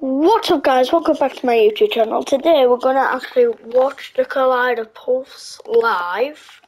What's up guys, welcome back to my YouTube channel. Today we're going to actually watch the Collider Pulse live.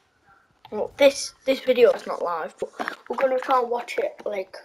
Well, this this video is not live, but we're going to try and watch it like...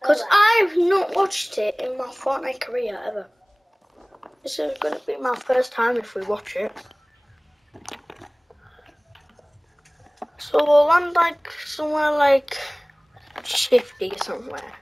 Because I've not watched it in my Fortnite career ever. This is going to be my first time if we watch it. So we'll land like somewhere like Shifty somewhere.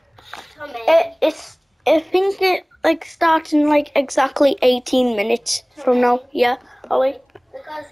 It, it's I think it like starts in like exactly 18 minutes from now. Yeah, Ollie? Because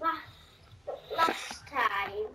last, last time,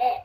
it,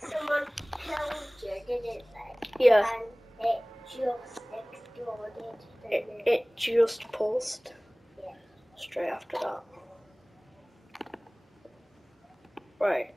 someone killed you, didn't they? Yeah. And it just exploded. It, it? it just pulsed Yeah. straight after that. Right.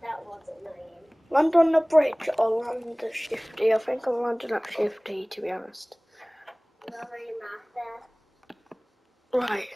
That was annoying. Land on the bridge or land the shifty. I think I'm landing at shifty to be honest. Not very matter. Right.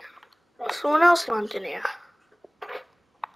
Someone else landing here.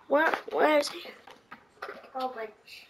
Where where is he? Oh, much.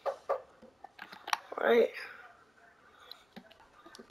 Right.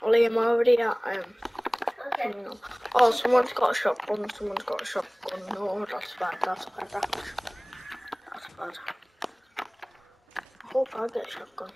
Ollie, I'm already at him. Okay. Oh, someone's got a shotgun. Someone's got a shotgun. No, that's bad. That's bad. That's, that's bad. Hope I get shotgun.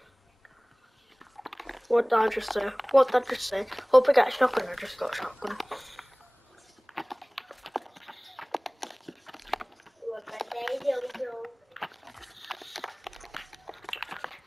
What did I just say? What did I just say? Hope I get shotgun. I just got a shotgun.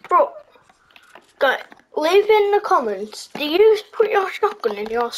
Bro, guys, leave in the comments. Do you put your shotgun in your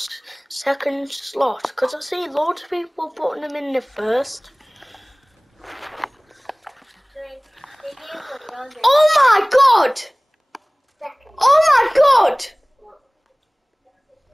second slot? Because I see loads of people putting them in the first. Did you put yours in Oh my god! Oh my god!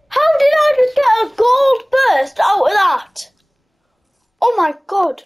How did I just get a gold burst out of that? Oh my god.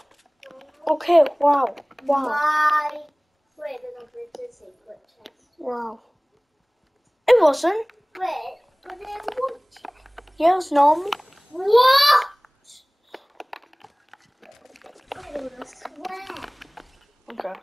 Okay, wow. Wow. Why? Wait, there's a secret chest. Wow. It wasn't. Wait, but then what? Yeah, it was normal. What? I would have swear. Okay.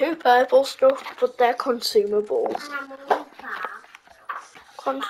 Two purple stuff, but they're consumables. I'm on fire. Con-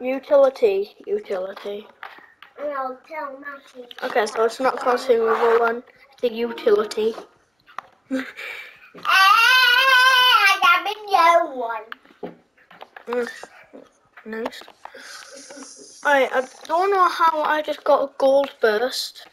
utility, utility. And I'll tell Matthew. Okay, so it's not consumable then. It's a utility. I got a new one. Mm, nice. Alright, I don't know how I just got a gold burst.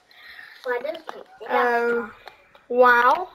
Well, I just picked it up. Um, wow.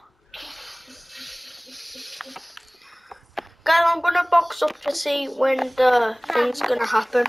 I'm gonna box up to see when the thing's gonna happen.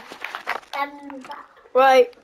Right.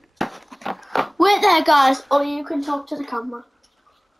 Wait there, guys. Or you can talk to the camera.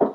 hey.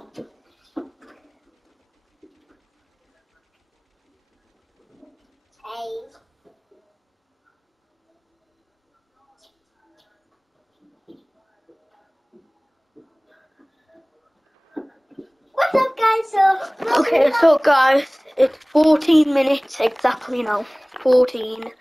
What's up, guys? So, Okay, so guys, it's 14 minutes exactly now. 14.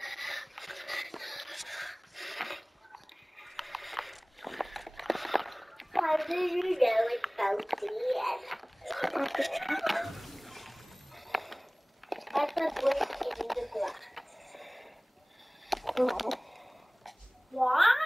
how do you know it's about the end? I'll just check. That's a brick in the glass. Oh. What?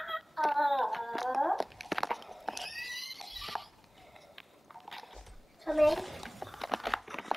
Come in. And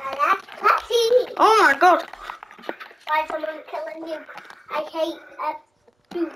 that's Patty. oh my god. Why someone killing you? I hate uh,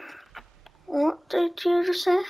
What did you just say?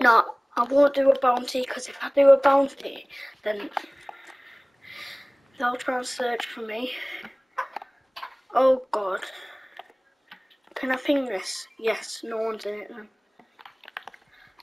No, I won't do a bounty because if I do a bounty, then they'll try and search for me. Oh god. Can I ping this? Yes, no one's in it then.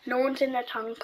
No one's in the tank.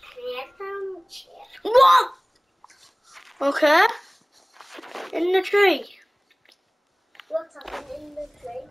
Create some shit. What? Okay. In the tree. What's happening in the tree?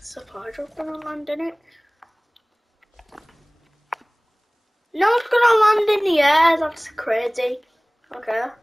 Supply drop gonna land in it. No, it's gonna land in the air. That's crazy. Okay. Okay.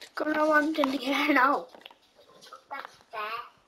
It's gonna land in the air now. That's fair.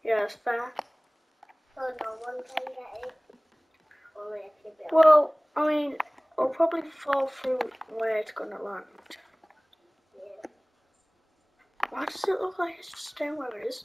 Yeah, it's fair. no one can get it. Only if you build. Well, I mean, it'll probably fall through where it's gonna land. Why does it look like it's just staying where it is?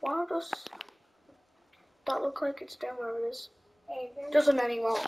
Why does that look like it's staying where it is? Doesn't anymore.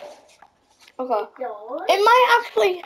Okay. No. It might actually,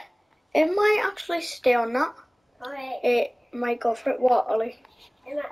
it might actually stay on that. Alright. It might go for it. What, Ollie? It might,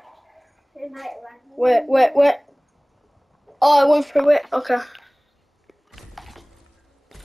it might run. Wait, wait, wait. Oh, I went through it. Okay.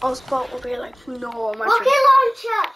Our spot will be like, no, imagine. Rocket launcher!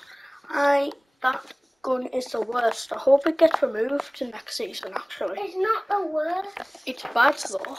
I, that gun is the worst. I hope it gets removed to next season, actually. It's not the worst. It's bad, though.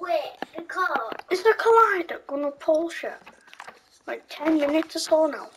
Wait, because Is the Collider gonna pull shit? Like 10 minutes or so now?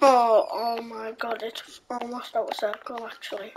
Oh, oh my god, it's almost out of circle, actually.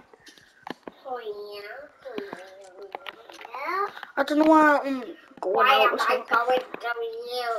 Oh yeah. Yeah. I don't know why I'm going Why out am of I going to you?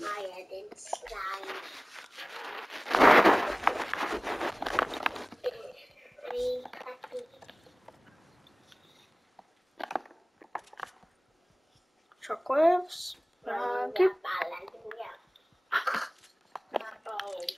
My head in sky. Three happy. Shockwaves. Balance, keep yeah. My body.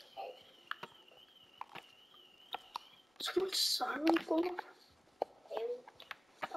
someone's siren going.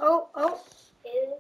Oh, oh, two.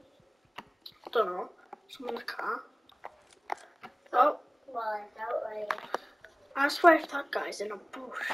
don't know. Someone in the car. Oh, Well, it's out right. I swear if that guy's in a bush.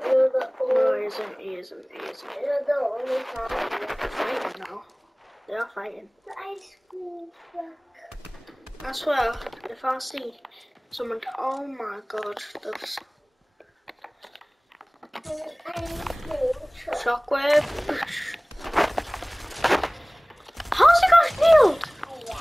The No, he isn't, he isn't, he isn't. You're the only time. They're fighting now. They are fighting. The ice cream truck. I swear, if I see someone, oh my god, truck. shockwave. How's he got healed? Hiya.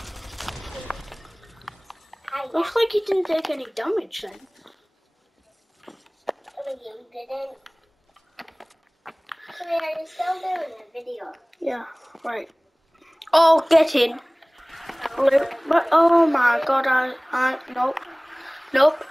Hiya. Looks like he didn't take any damage then. You didn't. Are you still doing a video? Yeah, right. Oh, get in. But, oh my god, I, I, nope. Nope.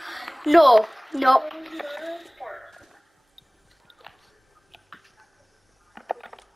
No, nope.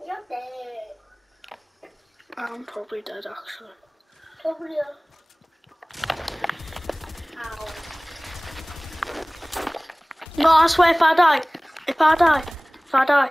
You're dead. I'm probably dead actually. Over No, I swear if I die, if I die, if I die.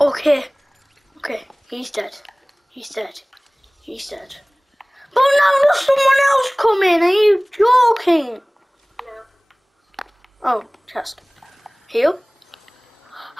Okay, okay, he's dead. He's dead. He's dead. But now there's someone else coming. Are you joking? No. Oh, chest. Heal.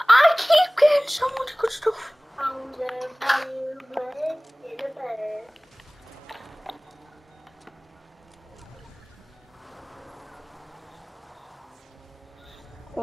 I keep getting so much good stuff. Found the value red in the bed.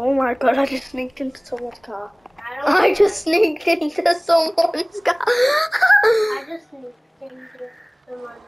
Oh my god, I just sneaked into someone's car. I I just sneaked into someone's car. I just need into someone's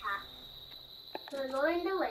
car. We're going the way.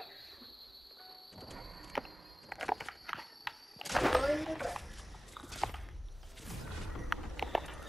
We're going the way.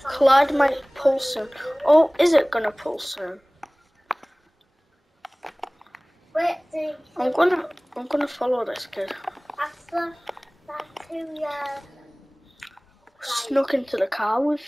Collider might pull soon. Oh, is it gonna pull soon? Wait, I'm gonna, I'm gonna follow this kid. Snuck into the car with.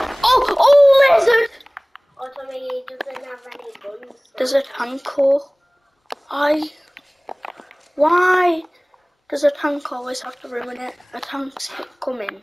Oh, oh, lizard! automatically doesn't have any guns. a tank I? Why does a tank always have to ruin it? A tank's coming,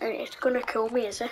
and it's gonna kill me, is it?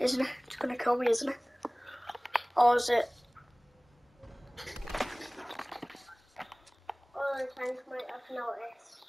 Isn't it? It's gonna kill me, isn't it? Or is it? The tanks might have noticed.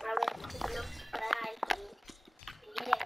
I was picking up the item. Yeah.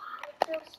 I just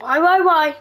Why, why, why?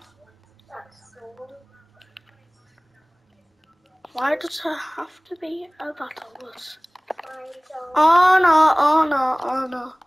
Why does it have to be a battle bus? I don't Oh no! Oh no! Oh no!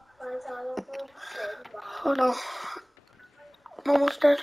Oh no! I'm almost dead.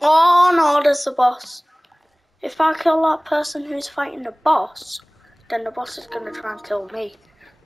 Oh no, there's the boss. If I kill that person who's fighting the boss, then the boss is gonna try and kill me.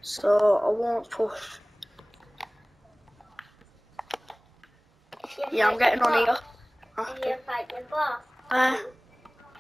So I won't push. Yeah, I'm getting on here. And After. you fight the boss. Uh,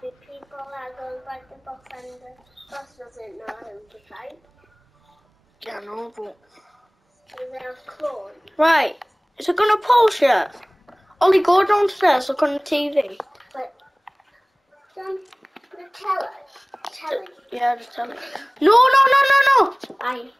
The people are going to fight the boss and the boss doesn't know who to fight. Yeah, no, but So they're clone. right. Is it gonna pulse yet? Ollie, go downstairs. Look on the TV. But don't the teller. Telly. Yeah, just tell me. No, no, no, no, I.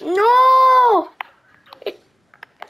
no, no. It,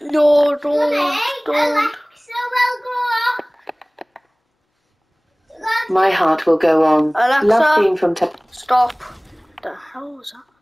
no, don't, don't. Alexa will go off. My heart will go on. Alexa. Love theme from te- Stop. The hell was that?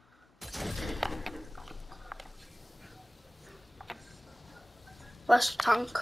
Where's the tank?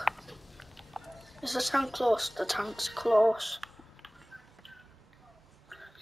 Is the tank close? The tank's close.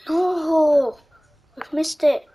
No! We've missed it.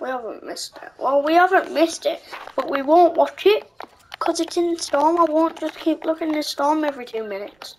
We haven't missed it. Well, we haven't missed it, but we won't watch it because it's in the storm. I won't just keep looking in the storm every two minutes.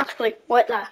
Actually, wait there.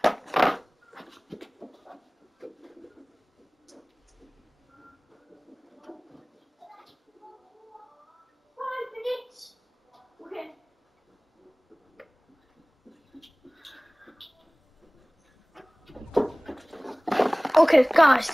Okay. Guys.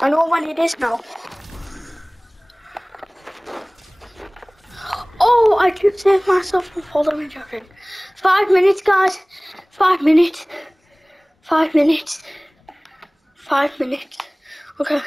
I know when it is now. Oh, I just saved myself from falling jogging. Five minutes, guys. Five minutes. Five minutes. Five minutes. Okay.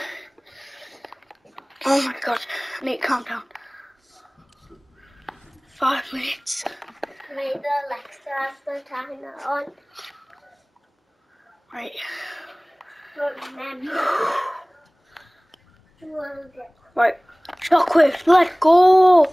Oh my god. I need to calm down. Five minutes. Made the Alexa has the timer on. Right. Remember. Right. Shockwaves. Let go.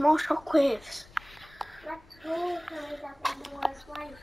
More shockwaves. Let's go for the Noah's wife.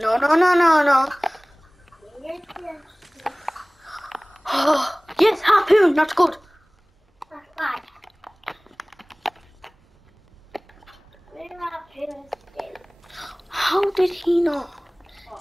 No, no, no, no, no. Oh, yes, harpoon. That's good. How did he not,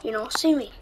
you know, see me?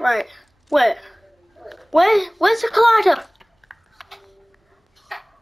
Right. Where? Where? Where's the collider?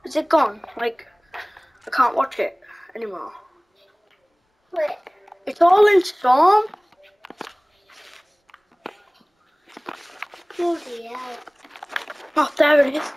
Is it gone? Like, I can't watch it anymore. Wait. It's all in storm. Bloody hell. Oh, there it is.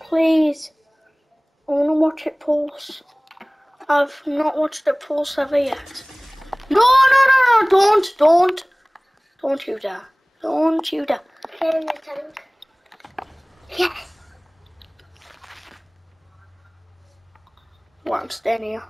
Please. I want to watch it pulse. I've not watched it pulse ever yet. No, no, no, no, don't, don't. Don't you dare. Don't you dare. Here in the tank. Yes. Well, I'm staying here.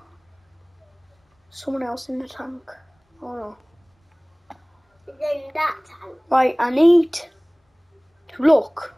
Someone else in the tank. Oh no. In that tank. Right, I need to look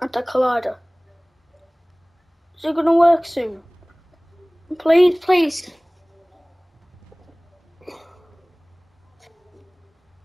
at the collider. Is it gonna work soon? Please, please.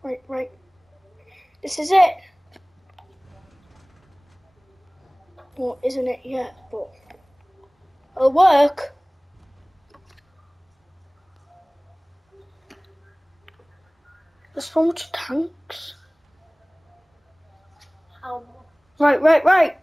Right, right. This is it. Well, isn't it yet? But it'll work. There's so much tanks. How Right, right, right.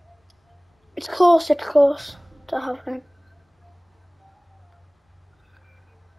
It's close, it's close to happening.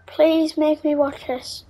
Please make me watch this.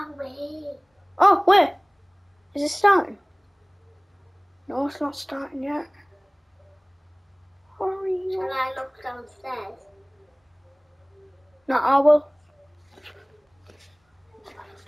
how way? Oh, wait. Is it starting? No, it's not starting yet. Hurry. Shall I look downstairs? No, I will.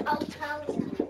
I'll tell you.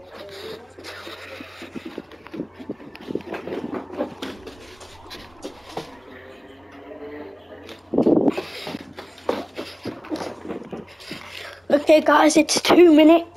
Okay, guys, it's two minutes.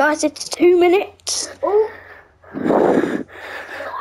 Guys, it's two minutes.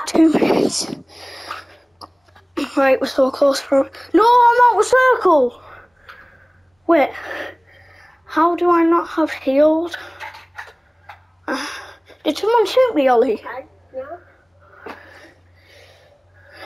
Two minutes. Right, we're so close from. No, I'm out of circle. Wait, how do I not have healed? Uh, Did someone shoot me, Ollie? No.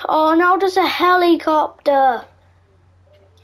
Oh, now there's a helicopter.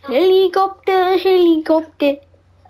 Helicopter, helicopter.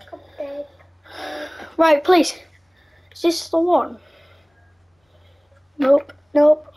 Cupcake. Right, please. Is this the one? Nope, nope.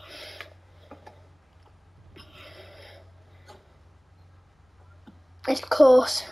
It's close.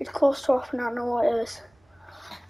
It's close to off and I know what it is.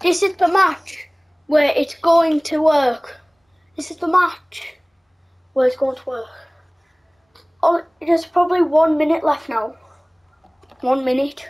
This is the match where it's going to work. This is the match where it's going to work. Oh, there's probably one minute left now. One minute.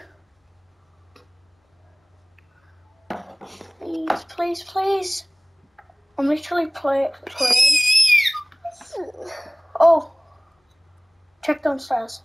Please, please, please. I'm literally play, playing. Oh, check downstairs.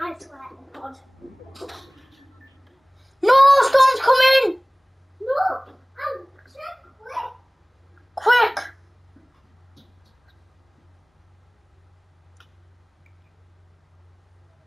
I swear to God. No, storm's coming! No, I'm check quick. Quick!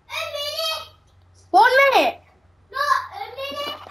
A minute. One minute! No, a minute.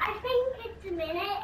I think it's a minute.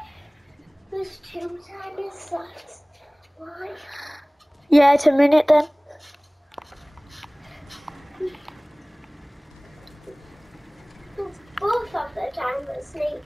There's two timers left. Why? Yeah, it's a minute then. Both of the timers need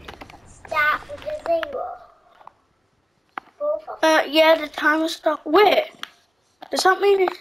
start with a zero. Both of them. Uh, yeah, the timer stopped. Wait, does that mean it?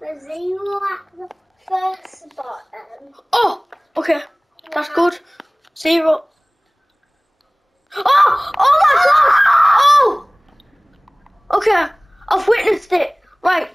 The zero at the first bottom. Oh, okay, that's good. Zero. Oh, oh my god! Oh! Okay, I've witnessed it. Right,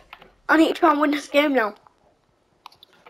I need to try and win this game now.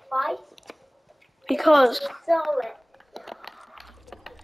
Why? Because, So it.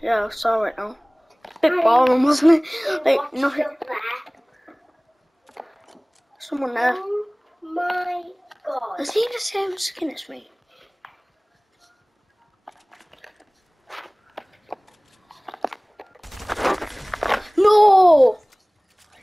yeah, I saw it now. Bit boring, wasn't it? Like, nothing. Someone there. Oh my god. Is he the same skin as me? No!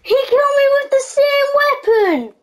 He killed me with the same weapon!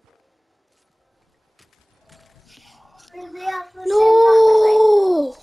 Does he have the same No!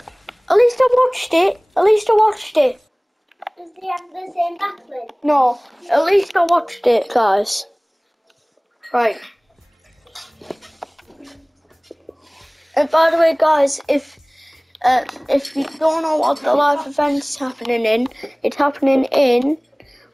At least I watched it. At least I watched it. Does he have the same? No, at least I watched it, guys. Right. And by the way, guys, if uh, if you don't know what the live event is happening in, it's happening in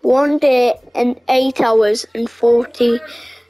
one day and eight hours and forty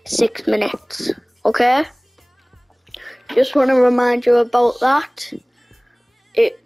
six minutes. Okay. Just want to remind you about that. It,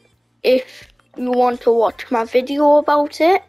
if you want to watch my video about it,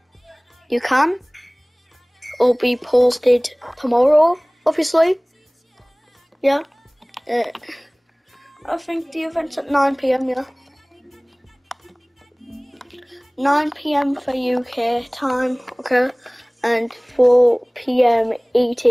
you can. It'll be posted tomorrow, obviously. Yeah. Uh, I think the event's at 9 pm, yeah. 9 pm for UK time, okay? And 4 pm ET.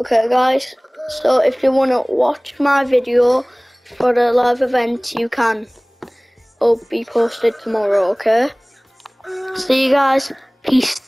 Okay, guys? So if you want to watch my video for the live event, you can. It'll be posted tomorrow, okay? Uh, See you guys. Peace.